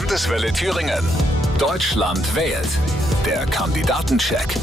Landeswelle Thüringen. Deutschland wählt. Der Kandidatencheck.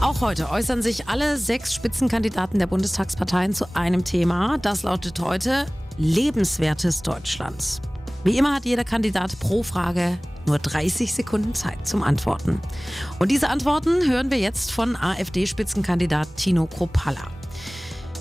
Auch heute äußern sich alle sechs Spitzenkandidaten der Bundestagsparteien zu einem Thema. Das lautet heute Lebenswertes Deutschlands. Wie immer hat jeder Kandidat pro Frage nur 30 Sekunden Zeit zum Antworten. Und diese Antworten hören wir jetzt von AfD-Spitzenkandidat Tino Kropalla.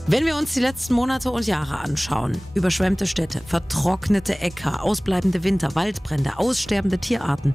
Wenn wir uns die letzten Monate und Jahre anschauen, überschwemmte Städte, vertrocknete Äcker, ausbleibende Winter, Waldbrände, aussterbende Tierarten,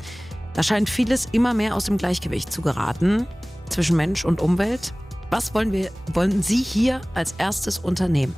da scheint vieles immer mehr aus dem Gleichgewicht zu geraten zwischen Mensch und Umwelt. Was wollen wir, wollen Sie hier als erstes unternehmen?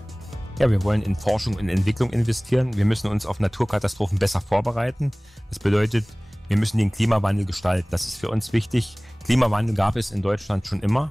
Ja, wir wollen in Forschung und Entwicklung investieren. Wir müssen uns auf Naturkatastrophen besser vorbereiten. Das bedeutet, wir müssen den Klimawandel gestalten. Das ist für uns wichtig. Klimawandel gab es in Deutschland schon immer.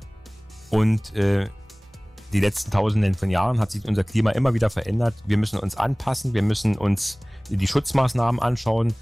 Und äh, die letzten Tausenden von Jahren hat sich unser Klima immer wieder verändert. Wir müssen uns anpassen, wir müssen uns die Schutzmaßnahmen anschauen,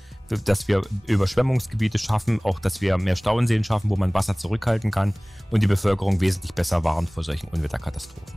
dass wir Überschwemmungsgebiete schaffen, auch dass wir mehr Stauenseen schaffen, wo man Wasser zurückhalten kann und die Bevölkerung wesentlich besser warnt vor solchen Unwetterkatastrophen.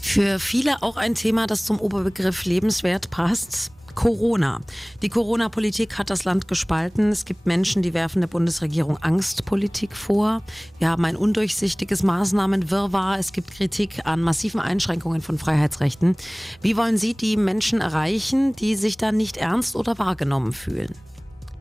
Für viele auch ein Thema, das zum Oberbegriff lebenswert passt. Corona. Die Corona-Politik hat das Land gespalten. Es gibt Menschen, die werfen der Bundesregierung Angstpolitik vor. Wir haben ein undurchsichtiges Maßnahmenwirrwarr. Es gibt Kritik an massiven Einschränkungen von Freiheitsrechten. Wie wollen Sie die Menschen erreichen, die sich da nicht ernst oder wahrgenommen fühlen?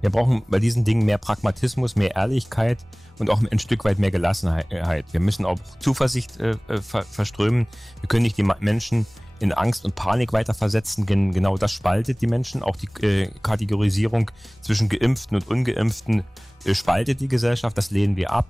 Wir brauchen bei diesen Dingen mehr Pragmatismus, mehr Ehrlichkeit und auch ein Stück weit mehr Gelassenheit. Wir müssen auch Zuversicht äh, äh verströmen. Wir können nicht die Menschen in Angst und Panik weiterversetzen. Genau das spaltet die Menschen. Auch die äh, Kategorisierung zwischen Geimpften und Ungeimpften äh, spaltet die Gesellschaft. Das lehnen wir ab.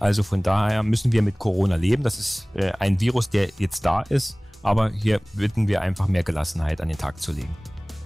Also von daher müssen wir mit Corona leben. Das ist äh, ein Virus, der jetzt da ist. Aber hier bitten wir einfach mehr Gelassenheit an den Tag zu legen.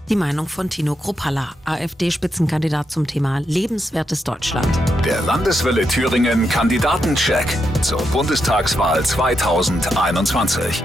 Die Meinung von Tino Kruppalla, AfD-Spitzenkandidat zum Thema Lebenswertes Deutschland. Der Landeswelle Thüringen Kandidatencheck zur Bundestagswahl 2021.